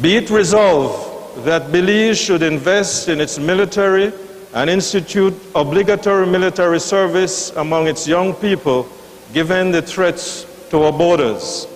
Be it resolved that Belize should invest in its military and institute obligatory military service among its young people given the threats to our borders.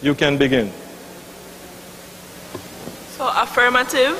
You can begin. So affirmative.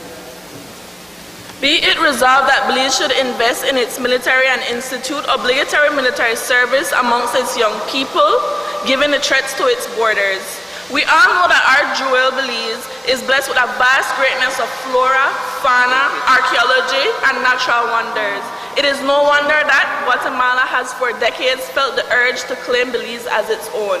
Be it resolved that Belize should invest in its military and institute obligatory military service amongst its young people, given the threats to its borders. We all know that our jewel, Belize, is blessed with a vast greatness of flora, fauna, archaeology, and natural wonders. It is no wonder that Guatemala has for decades felt the urge to claim Belize as its own.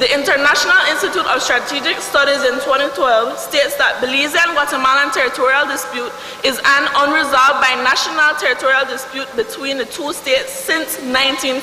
The International Institute of Strategic Studies in 2012 states that Belize and Guatemalan territorial dispute is an unresolved binational territorial dispute between the two states since 1940.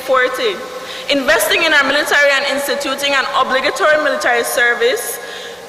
Investing in our military and instituting an obligatory military service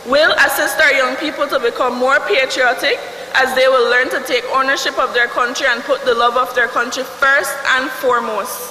will assist our young people to become more patriotic as they will learn to take ownership of their country and put the love of their country first and foremost.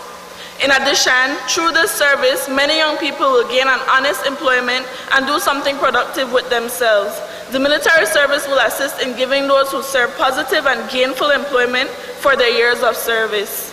In addition, through this service, many young people will gain an honest employment and do something productive with themselves. The military service will assist in giving those who serve positive and gainful employment for their years of service.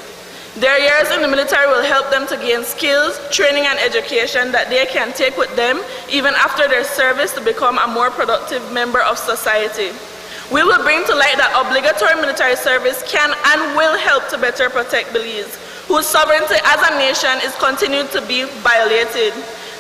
Their years in the military will help them to gain skills, training, and education that they can take with them even after their service to become a more productive member of society. We will bring to light that obligatory military service can and will help to better protect Belize whose sovereignty as a nation is continued to be violated.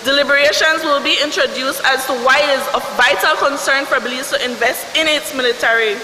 Deliberations will be introduced as to why it is of vital concern for Belize to invest in its military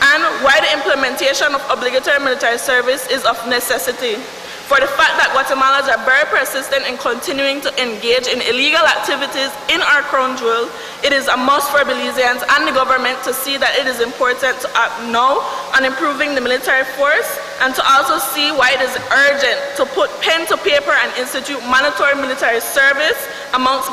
and why the implementation of obligatory military service is of necessity for the fact that Guatemalans are very persistent in continuing to engage in illegal activities in our crown jewel, it is a must for Belizeans and the government to see that it is important to act now on improving the military force and to also see why it is urgent to put pen to paper and institute mandatory military service amongst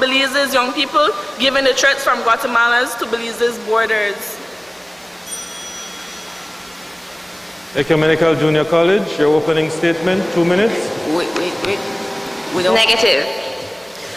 Belize's young people, given the threats from Guatemala's to Belize's borders. Ecumenical Junior College, your opening statement, two minutes. Wait, wait, wait. We don't- Negative.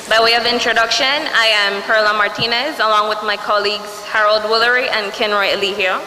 By way of introduction, I am Perla Martinez, along with my colleagues Harold Woolery and Kenroy Eligio.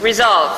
Resolve.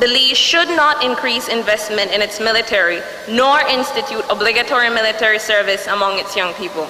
Belize should not increase investment in its military, nor institute obligatory military service among its young people.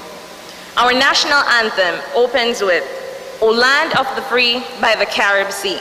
Our national anthem opens with, O land of the free by the Carib Sea.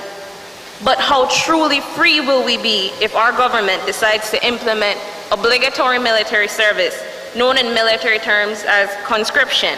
But how truly free will we be if our government decides to implement obligatory military service, known in military terms as conscription?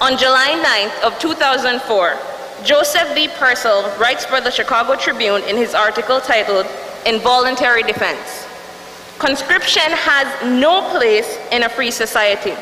On July 9th of 2004, Joseph D. Purcell writes for the Chicago Tribune in his article titled Involuntary Defense. Conscription has no place in a free society.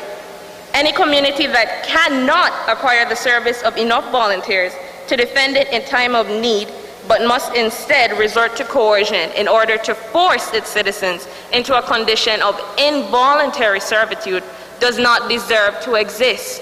Any community that cannot acquire the service of enough volunteers to defend it in time of need but must instead resort to coercion in order to force its citizens into a condition of involuntary servitude does not deserve to exist.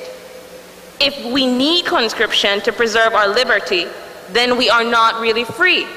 If we need conscription to preserve our liberty, then we are not really free.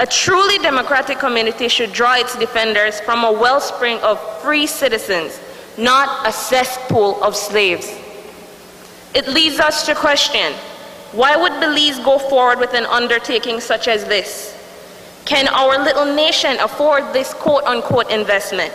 A truly democratic community should draw its defenders from a wellspring of free citizens, not a cesspool of slaves. It leads us to question why would Belize go forward with an undertaking such as this? Can our little nation afford this quote unquote investment?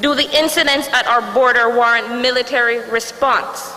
Do the incidents at our border warrant military response?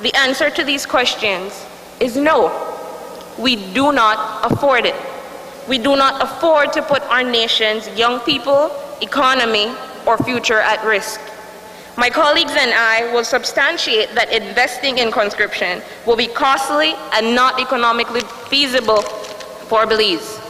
The answer to these questions is no. We do not afford it. We do not afford to put our nation's young people, economy, or future at risk. My colleagues and I will substantiate that investing in conscription will be costly and not economically feasible for Belize.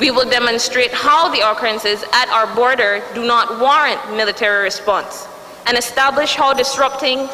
We will demonstrate how the occurrences at our border do not warrant military response and establish how disrupting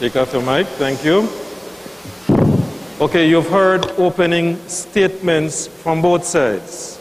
Take off your mic, thank you. Okay, you've heard opening statements from both sides.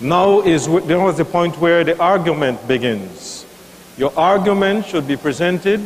Now is there was the point where the argument begins. Your argument should be presented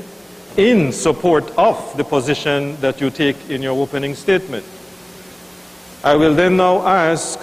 in support of the position that you take in your opening statement. I will then now ask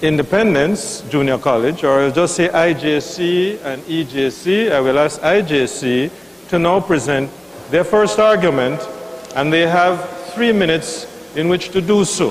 Independence Junior College, or I'll just say IJC and EJC. I will ask IJC to now present their first argument, and they have three minutes in which to do so.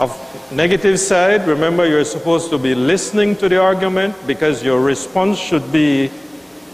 Of negative side, remember you're supposed to be listening to the argument because your response should be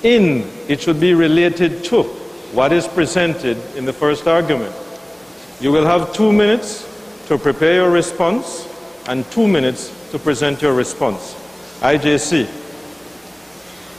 in, it should be related to what is presented in the first argument. You will have two minutes to prepare your response and two minutes to present your response. IJC.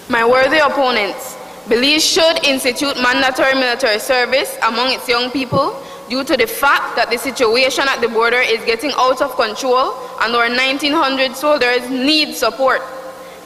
My worthy opponents, Belize should institute mandatory military service among its young people due to the fact that the situation at the border is getting out of control and our 1900 soldiers need support.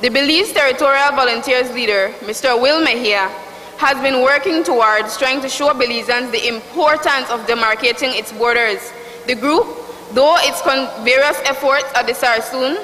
The Belize Territorial Volunteers leader, Mr. Wil Maheia, has been working towards trying to show Belizeans the importance of demarcating its borders. The group, though its various efforts at the Sarstoon,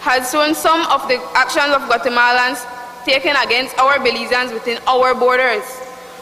has shown some of the actions of Guatemalans taken against our Belizeans within our borders.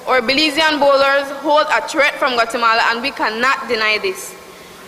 Our Belizean bowlers hold a threat from Guatemala and we cannot deny this.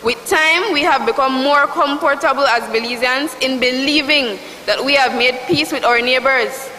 With time, we have become more comfortable as Belizeans in believing that we have made peace with our neighbors.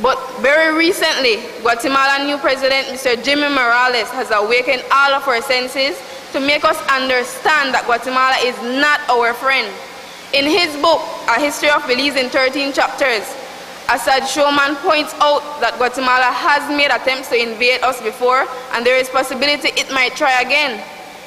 But very recently, Guatemalan new president, Mr. Jimmy Morales, has awakened all of our senses to make us understand that Guatemala is not our friend. In his book, A History of Belize in 13 chapters, Assad Shoman points out that Guatemala has made attempts to invade us before and there is possibility it might try again.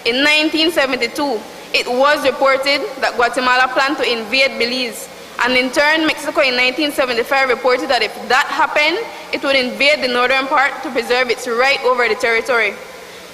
In 1972, it was reported that Guatemala planned to invade Belize and in turn, Mexico in 1975 reported that if that happened, it would invade the northern part to preserve its right over the territory.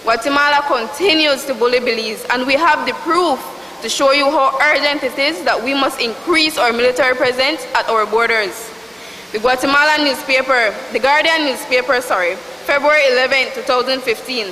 Guatemala continues to bully Belize, and we have the proof to show you how urgent it is that we must increase our military presence at our borders. The Guatemalan newspaper, the Guardian newspaper, sorry, February 11, 2015,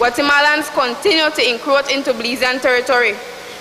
Guatemalans continue to encroach into Belizean territory.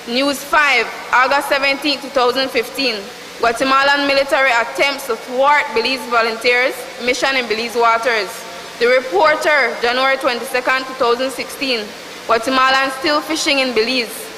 News 5, August 17, 2015, Guatemalan military attempts to thwart Belize volunteers' mission in Belize waters. The reporter, January 22, 2016, Guatemalans still fishing in Belize.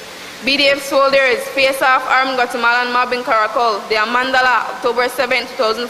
BDF soldiers face off armed Guatemalan mob in Caracol, the Amandala, October 7, 2014.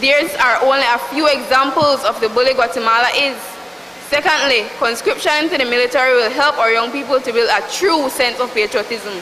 These are only a few examples of the bully Guatemala is. Secondly, conscription into the military will help our young people to build a true sense of patriotism.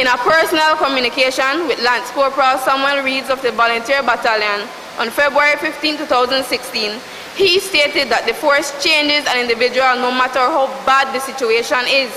In a personal communication with Lance Corporal Samuel Reeds of the Volunteer Battalion on February 15, 2016, he stated that the force changes an individual no matter how bad the situation is.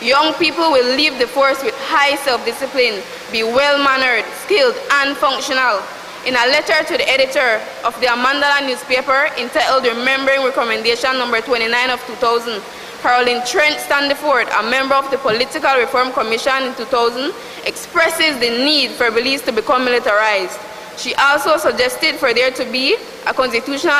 Young people will leave the force with high self-discipline, be well-mannered, skilled, and functional. In a letter to the editor of the Amandala newspaper entitled Remembering Recommendation number 29 of 2000, Carolyn Trench Sandiford, a member of the Political Reform Commission in 2000, expresses the need for Belize to become militarized. She also suggested for there to be a constitutional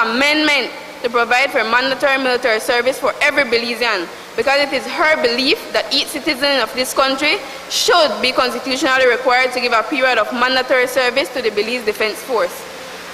amendment to provide for mandatory military service for every Belizean because it is her belief that each citizen of this country should be constitutionally required to give a period of mandatory service to the Belize Defense Force.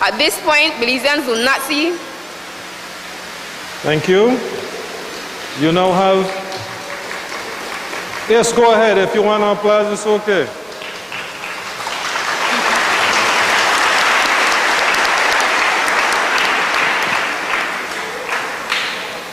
At this point, Belizeans do not see. Thank you. You now have. Yes, go ahead. If you want to it's okay.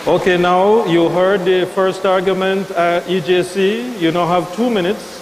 Okay, now you heard the first argument at EJC. You now have two minutes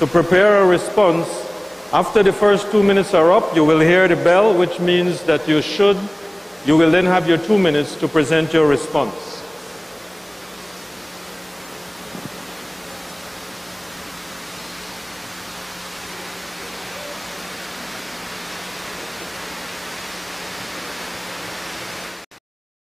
to prepare a response. After the first two minutes are up, you will hear the bell, which means that you should, you will then have your two minutes to present your response.